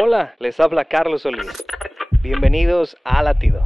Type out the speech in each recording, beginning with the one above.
Hola, les habla Carlos Solís. Bienvenidos a Latido.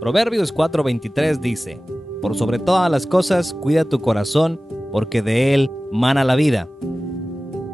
Proverbios 4:23 dice, Por sobre todas las cosas, cuida tu corazón, porque de él mana la vida.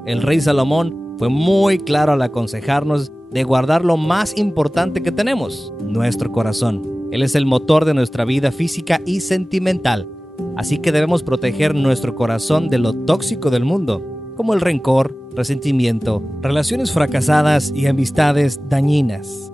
El rey Salomón fue muy claro al aconsejarnos de guardar lo más importante que tenemos, nuestro corazón. Él es el motor de nuestra vida física y sentimental, así que debemos proteger nuestro corazón de lo tóxico del mundo, como el rencor, resentimiento, relaciones fracasadas y amistades dañinas.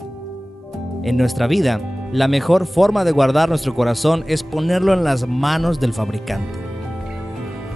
En nuestra vida, la mejor forma de guardar nuestro corazón es ponerlo en las manos del fabricante.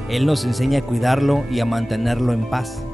Él nos enseña a cuidarlo y a mantenerlo en paz,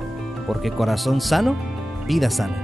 porque corazón sano, vida sana.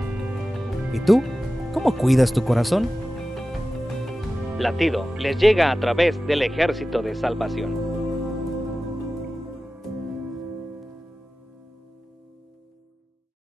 ¿Y tú? ¿Cómo cuidas tu corazón? Latido les llega a través del ejército de salvación.